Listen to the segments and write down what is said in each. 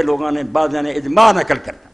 لوگوں نے بعض نے اجماع نقل کرتا۔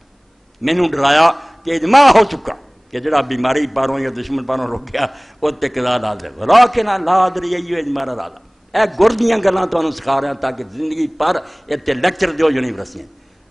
مینوں ڈرایا کہ اجماع ہو چکا کہ جڑا بیماری پاروں یا دشمن پاروں روکیا وہ تے قضا لا لا کے نہ لا دری ایو اجماع را اے گر دیاں گلاں تانوں سکھا رہا ہاں تاکہ زندگی پر تے لیکچر دیو یونیورسٹیاں۔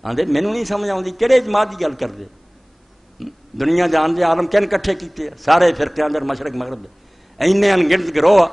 آندے، مینوں نہیں سمجھ آوندی کہڑے اجماع دی گل کردے۔ دنیا جان دے عالم کن کٹھے کیتے؟ سارے فرقے اندر مشرق مغرب دے۔ اینے انگنت گروہ،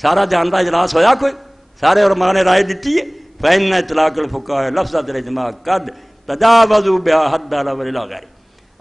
سارا جان دا اجلاس ہویا کوئی؟ سارے علماء نے رائے دیتی ہے۔ فین اطلاق الفقہ لفظ اجماع قد تجاوزوا بها حد الاول الى غیر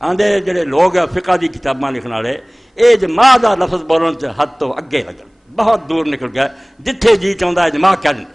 آندے جڑے لوگ فقہ دی کتاباں لکھن والے، اے اجماع دا لفظ بولن تے حد تو اگے لگن۔ بہت دور نکل گیا، جتھے جی چاہندا اجماع کہہ دیں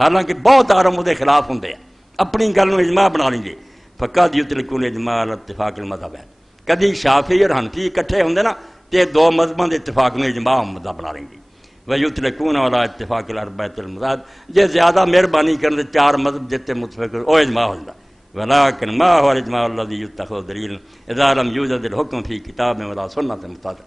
حالانکہ بہت عالم دے خلاف ہوندے ہیں۔ اپنی گل اجماع بنا لیں گے۔ فقد یتلکون اجماع الاتفاق المذہب ہے۔ کدی شافعی اور حنفی اکٹھے ہوندے نا، تے دو مذہباں دے اتفاق نو اجماع مذہب بنا لیں گے ویتلکون والا اتفاق الاربعۃ المذاہب جے زیادہ مہربانی کرن تے چار مذہب جتے متفق او اجماع ہوندا ولكن ما هو الاجماع الذي يتخذ دليلا اذا لم يوجد الحكم في كتاب ولا سنه متاثر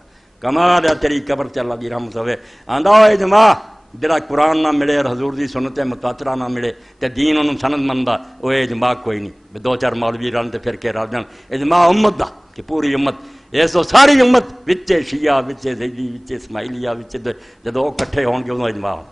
کمال ہے تیری قبر تے اللہ دی رحمت ہوے آندا او اجماع، جڑا قرآن نہ ملے اور حضور دی سنت متاثرہ نہ ملے، تے دین انہوں سند مندا، او اجماع کوئی نہیں۔ دو چار مولوی رل تے پھر کے رل جان۔ اجماع امت دا، کہ پوری امت یہ سو ساری امت وچے شیعہ، وچے زیدی وچے اسماعیلیہ، وچے جدو وہ کٹھے ہون انہوں اجماع ہونا۔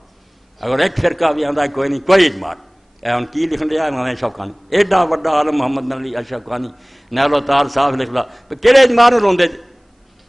اگر ایک فرقہ بھی آندا کوئی نہیں، کوئی اجماع۔ اے ان کی لکھن دیا امام شوقانی ایڈا وڈا عالم محمد علی اشوقانی نیلو تار صاحب لکھ لا۔ کہڑے اجماع نو روندے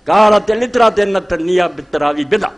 کالا تے لترا تے نتنیا بتراوی بدا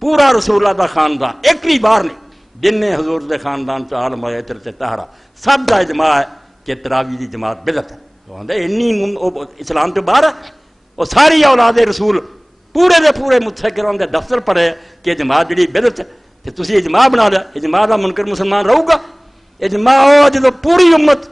پورا رسول اللہ دا خاندان۔ ایک بھی بار نہیں جن نے حضور دے خاندان چ عالم ہوئے تے تہرا سب دا اجماع ہے کہ تراوی دی جماعت بدت ہے۔ وہ انی اسلام تو باہر ہے۔ وہ ساری اولاد رسول پورے دے پورے متفکران دے دفتر پڑے کہ جماعت جڑی بدت ہے، تے تسی اجماع بنا لیا۔ اجماع دا منکر مسلمان رہو گا۔ اجماع ہو جدو پوری امت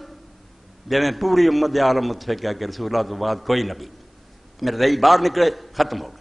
جی میں پوری امت دے عالم متفق کہ رسول اللہ تو بعد کوئی نبی۔ میرے رہی باہر نکلے، ختم ہو گئے۔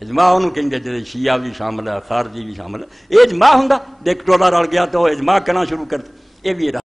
اجماع انہوں کہیں جی شیعہ بھی شامل ہے، خارجی بھی شامل ہے۔ یہ اجماع ہوں دیکھ ٹولا رل گیا تو اجماع کرنا شروع کر یہ بھی